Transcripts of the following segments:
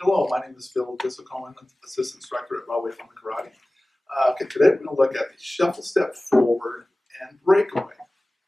Hello, my name is Phil Disselcoin, Assistant Instructor at Broadway Family Karate. Uh, okay, today we're going to look at the shuffle step forward and breakaway.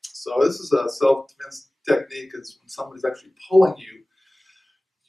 So this is a self-defense technique is when somebody's actually pulling you,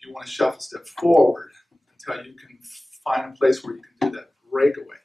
you want to shuffle step forward until you can find a place where you can do that breakaway.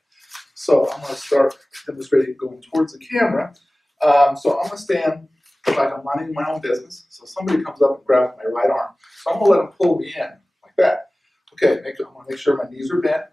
So I'm going to start demonstrating going towards the camera. Um, so I'm going to stand like I'm minding my own business. So somebody comes up and grabs my right arm. So I'm going to let them pull me in like that. Okay, make, I want to make sure my knees are bent,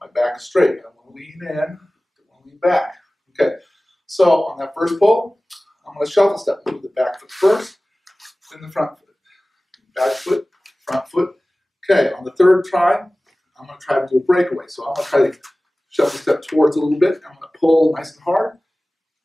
my back is straight. I want to lean in, I want to lean back. Okay, so on that first pull, I'm going to shuffle step. Move the back foot first, then the front foot. Back foot, front foot. Okay, on the third try, I'm going to try to do a breakaway. So I'm going to try to shuffle step towards a little bit. I'm going to pull nice and hard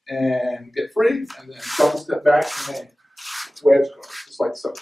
and get free, and then shuffle step back and then wedge guard, just like so.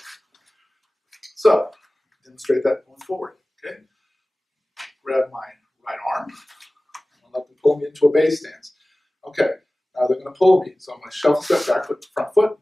So, demonstrate that going forward. Okay? Grab my right arm. I'm gonna let them pull me into a base stance. Okay, now they're gonna pull me. So I'm gonna shuffle step back foot to front foot.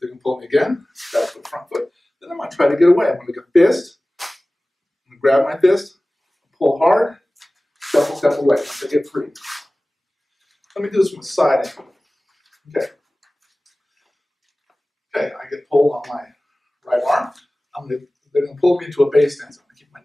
They're gonna pull me again, back foot, front foot. Then I'm gonna try to get away. I'm gonna make a fist. I'm gonna grab my fist, pull hard, shuffle step away I get free. Let me do this from the side angle. Okay. Okay, I get pulled on my right arm. I'm gonna, they're gonna pull me into a base stance.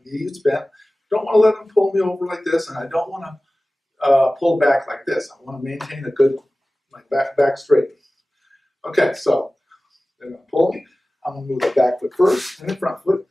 Knees bent. Don't wanna let them pull me over like this, and I don't wanna uh, pull back like this. I wanna maintain a good, my back, back straight. Okay, so they're gonna pull me. I'm gonna move the back foot first, and the front foot.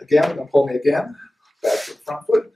Again, they're gonna pull me again, back foot, front foot.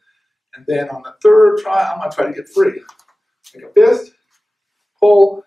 And then on the third try, I'm gonna try to get free. Make a fist, pull,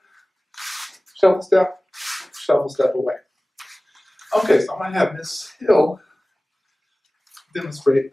shuffle step, shuffle step away. Okay, so I'm going to have Miss Hill demonstrate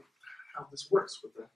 how this works with the.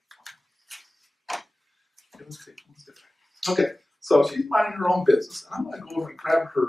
Okay, so she's minding her own business, and I'm going to go over and grab her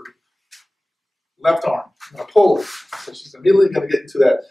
left arm. I'm going to pull her. So she's immediately going to get into that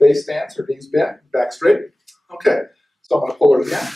base stance, her knees bent, back straight. Okay, so I'm going to pull her again.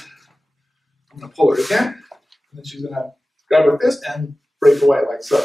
I'm going to pull her again, and then she's going to grab her fist and break away like so.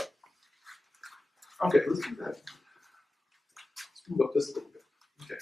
Okay, let's do that. Let's move up this a little bit. Okay.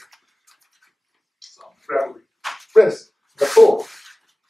Wrist, and pull,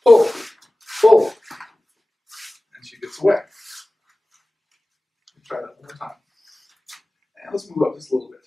pull, pull, and she gets away. Let's try that one more time. And let's move up just a little bit.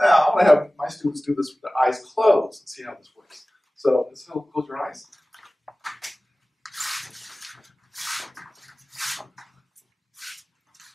Now I'm gonna have my students do this with their eyes closed and see how this works. So. Hill, close your eyes.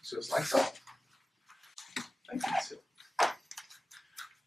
just like so. Thank you, Ms. Hill.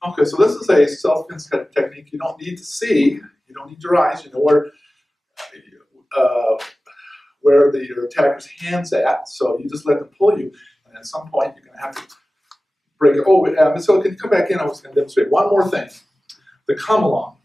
Okay, so this is a self-defense te- technique. You don't need to see, you don't need your eyes, you know where, uh, where the, your attacker's hand's at, so you just let them pull you, and at some point you're gonna have to break it. Oh, uh, Ms. Hill, can you come back in? I was gonna demonstrate one more thing. The come along.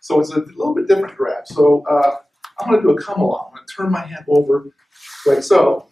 So it's a little bit different grab. So uh, I'm gonna do a come along. I'm gonna turn my hand over like so.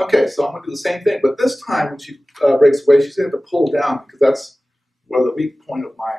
Okay, so I'm gonna do the same thing, but this time when she uh, breaks away, she's gonna have to pull down because that's where the weak point of my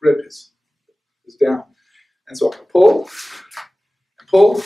grip is, is down. And so I'm gonna pull, and pull,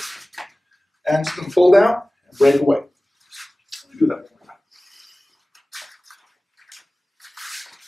and she's gonna pull down and break away. Do that.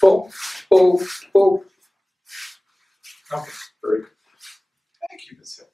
Pull, pull, pull. Okay, very good. Thank you, Ms. Hill.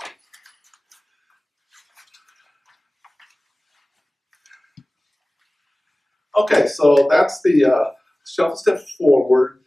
Okay, so that's the uh, shuffle step forward,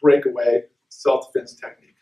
breakaway, self defense technique.